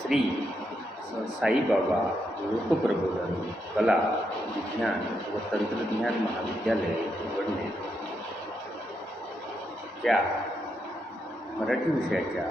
श्री स- साईबाबा लोकप्रबोधन कला विज्ञान व तंत्रज्ञान महाविद्यालय उघडणे. त्या मराठी विषयाच्या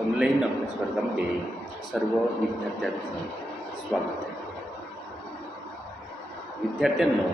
ऑनलाईन अभ्यासवर्गामध्ये सर्व विद्यार्थ्यांचं स्वागत आहे. विद्यार्थ्यांनो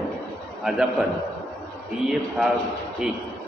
आज आपण बी ए भाग एक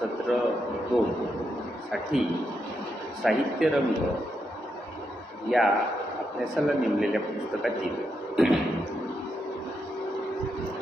सत्र दोन साठी साहित्य रंग या अभ्यासाला नेमलेल्या पुस्तकातील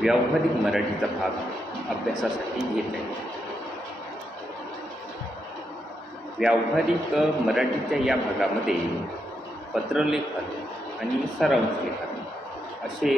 व्यावहारिक मराठीचा भाग अभ्यासासाठी घेत आहे. व्यावहारिक मराठीच्या या भागामध्ये पत्रलेखन आणि सारांश लेखन असे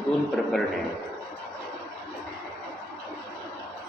दोन प्रकरणे आहेत.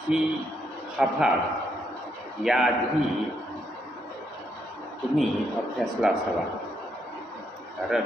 ही हा भाग याआधी तुम्ही अभ्यासला असावा. कारण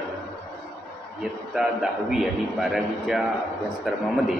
इयत्ता दहावी आणि बारावीच्या अभ्यासक्रमामध्ये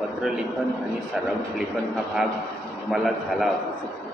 पत्रलेखन आणि सारांश लेखन हा भाग तुम्हाला झाला असू शकतो.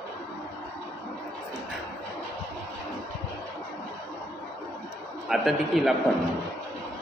आता देखील आपण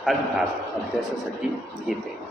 हाच भाग अभ्यासासाठी घेत. आहे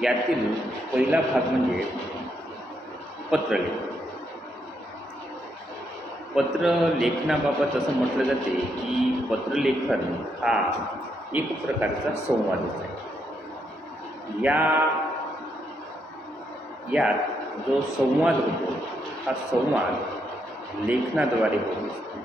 यातील पहिला भाग म्हणजे पत्रलेखन पत्रलेखनाबाबत असं म्हटलं जाते की पत्रलेखन हा एक प्रकारचा संवादच आहे. या यात जो संवाद होतो हा संवाद लेखनाद्वारे होत असतो.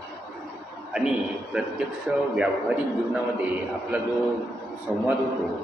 आणि प्रत्यक्ष व्यावहारिक जीवनामध्ये आपला जो संवाद होतो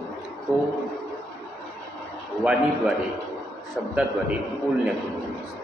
तो वाणीद्वारे शब्दाद्वारे बोलण्यातून होत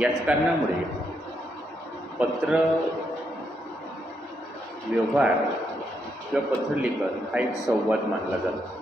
याच कारणामुळे पत्र व्यवहार किंवा पत्रलेखन हा एक संवाद मानला जातो.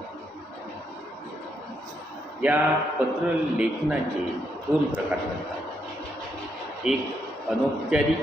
या पत्रलेखनाचे दोन प्रकार असतात एक अनौपचारिक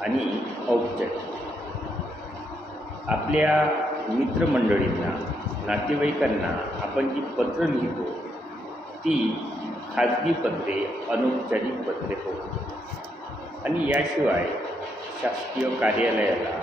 आणि औपचारिक. आपल्या मित्रमंडळींना नातेवाईकांना आपण जी पत्र लिहितो ती खाजगी पत्रे अनौपचारिक पत्रे होत आणि याशिवाय शासकीय कार्यालयाला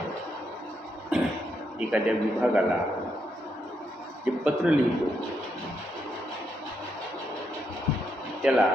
एखाद्या विभागाला जे पत्र लिहितो त्याला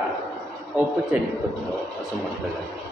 औपचारिक पत्र असं म्हटलं जातं.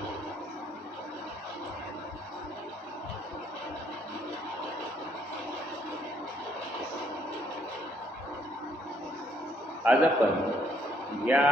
आज आपण या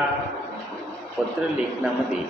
पत्रलेखनामध्ये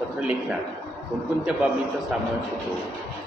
पत्रलेखनात कोणकोणत्या बाबीचा समावेश होतो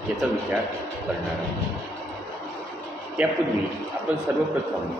याचा विचार करणार आहोत. त्यापूर्वी आपण सर्वप्रथम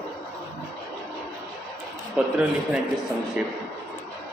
पत्रलेखनाचे संक्षेप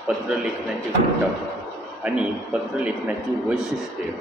पत्रलेखनाचे घटक आणि पत्रलेखनाची वैशिष्ट्ये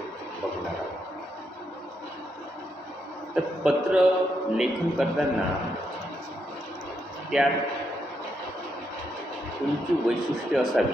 बघणार आहोत. तर पत्र लेखन करताना त्यात तुमची वैशिष्ट्य असावी.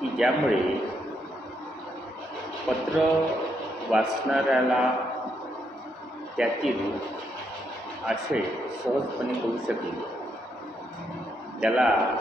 की ज्यामुळे पत्र वाचणाऱ्याला त्यातील आशय सहजपणे कळू शकेल. त्याला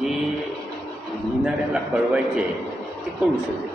जे लिहिणाऱ्याला कळवायचे ते कळू शकेल.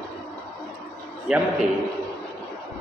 यामध्ये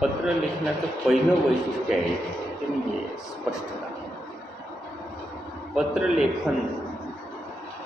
पत्रलेखनाचं पहिलं वैशिष्ट्य आहे ते म्हणजे स्पष्टता. पत्रलेखन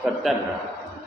करताना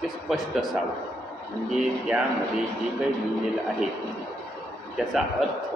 ते स्पष्ट असावं. म्हणजे त्यामध्ये जे काही लिहिलेलं आहे त्याचा अर्थ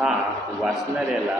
हा वाचणाऱ्याला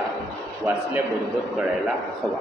वाचल्याबरोबर कळायला हवा.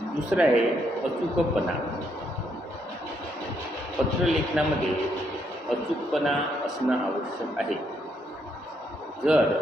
दुसरं आहे अचूकपणा. पत्रलेखनामध्ये अचूकपणा असणं आवश्यक आहे. जर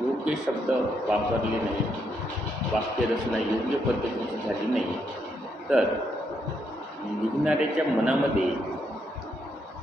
योग्य शब्द वापरले नाही वाक्यरचना योग्य पद्धतीची झाली नाही तर लिहिणाऱ्याच्या मनामध्ये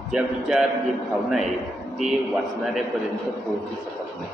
ज्या विचार जे भावना आहेत ते वाचणाऱ्यापर्यंत पोहोचू शकत नाही.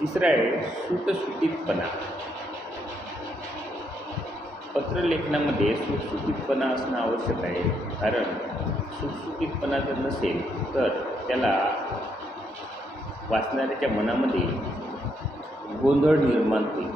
तिसरं आहे सुटसुटीतपणा. पत्रलेखनामध्ये सुटसुटीतपणा असणं आवश्यक आहे कारण सुटसुटीतपणा जर नसेल तर त्याला वाचणाऱ्याच्या मनामध्ये गोंधळ निर्माण होईल.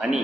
आणि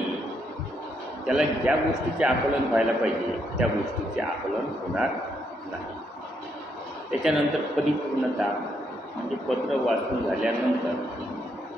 त्याला ज्या गोष्टीचे आकलन व्हायला पाहिजे त्या गोष्टीचे आकलन होणार नाही. त्याच्यानंतर परिपूर्णता म्हणजे पत्र वाचून झाल्यानंतर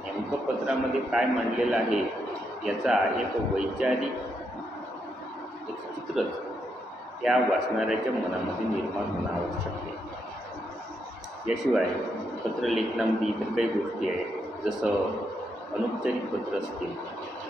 नेमकं पत्रामध्ये काय मांडलेलं आहे याचा एक वैचारिक एक चित्रच त्या वाचणाऱ्याच्या मनामध्ये निर्माण होणं आवश्यक आहे. याशिवाय पत्रलेखनामध्ये इतर काही गोष्टी आहेत. जसं अनौपचारिक पत्र असतील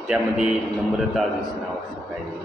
त्यामध्ये नम्रता दिसणं आवश्यक आहे.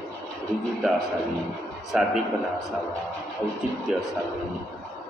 रुजुता असावी साधेपणा असावा औचित्य असावे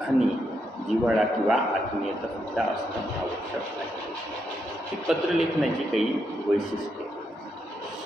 आणि जिव्हाळा किंवा आत्मीयतासुद्धा असणं आवश्यक आहे. ही पत्रलेखनाची काही वैशिष्ट्ये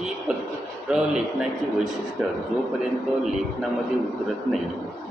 ही पत्रलेखनाची वैशिष्ट्य. जोपर्यंत लेखनामध्ये उतरत नाही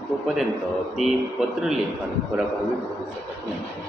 तोपर्यंत ते पत्रलेखन प्रभावित होऊ शकत नाही.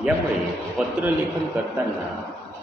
यामुळे पत्रलेखन करताना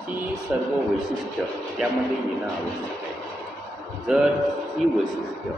ही सर्व वैशिष्ट्य त्यामध्ये येणं आवश्यक आहे. जर ही वैशिष्ट्य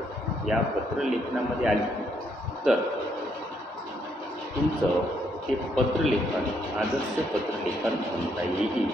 या पत्रलेखनामध्ये आली तर तुमचं ते पत्रलेखन आदर्श पत्रलेखन म्हणता येईल.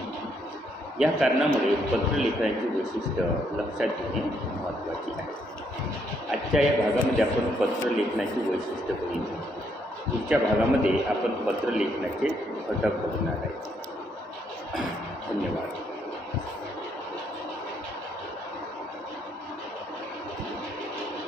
या कारणामुळे पत्रलेखनाची वैशिष्ट्य लक्षात घेणे महत्त्वाचे आहे. आजच्या या भागामध्ये आपण पत्रलेखनाची वैशिष्ट्य बघितली. पुढच्या भागामध्ये आपण पत्रलेखनाचे घटक बघणार आहे. धन्यवाद.